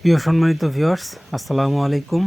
প্রিয় সম্মানিত ভিউয়ার্স আসসালামু আলাইকুম।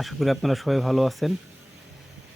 আশা করি আপনারা সবাই ভালো আছেন।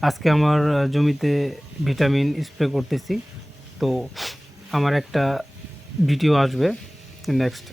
আজকে আমার জমিতে ভিটামিন স্প্রে করতেছি। তো আমার একটা ভিডিও আসবে নেক্সট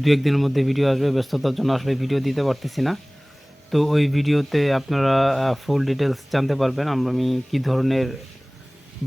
দু একদিনের মধ্যে ভিডিও আসবে, ব্যস্ততার জন্য আসলে ভিডিও দিতে পারতেছি না। তো ওই ভিডিওতে আপনারা ফুল ডিটেলস জানতে পারবেন আমরা আমি কী ধরনের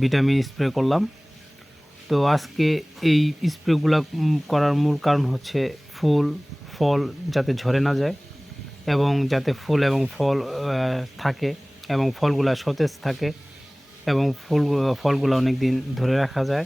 ভিটামিন স্প্রে করলাম। তো আজকে এই স্প্রেগুলো করার মূল কারণ হচ্ছে ফুল, ফল যাতে ঝরে না যায় এবং যাতে ফুল এবং ফল থাকে এবং ফলগুলা সতেজ থাকে এবং ফুল, ফলগুলো অনেক দিন ধরে রাখা যায়।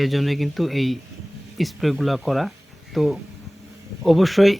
এই জন্য কিন্তু এই স্প্রেগুলো করা। তো অবশ্যই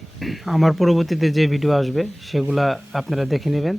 আমার পরবর্তীতে যে ভিডিও আসবে সেগুলা আপনারা দেখে নেবেন।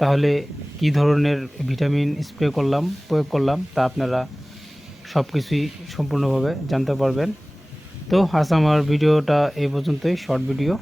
তাহলে কি ধরনের ভিটামিন স্প্রে করলাম, প্রয়োগ করলাম তা আপনারা সব কিছুই সম্পূর্ণভাবে জানতে পারবেন। তো আজ আমার ভিডিওটা এই পর্যন্তই শর্ট ভিডিও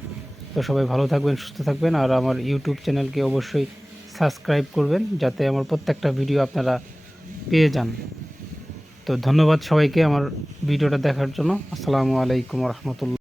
তো সবাই ভালো থাকবেন, সুস্থ থাকবেন, আর আমার ইউটিউব চ্যানেলকে অবশ্যই সাবস্ক্রাইব করবেন, যাতে আমার প্রত্যেকটা ভিডিও আপনারা পেয়ে যান। তো ধন্যবাদ সবাইকে আমার ভিডিওটা দেখার জন্য। আসসালামু আলাইকুম রহমতুল্লাহ।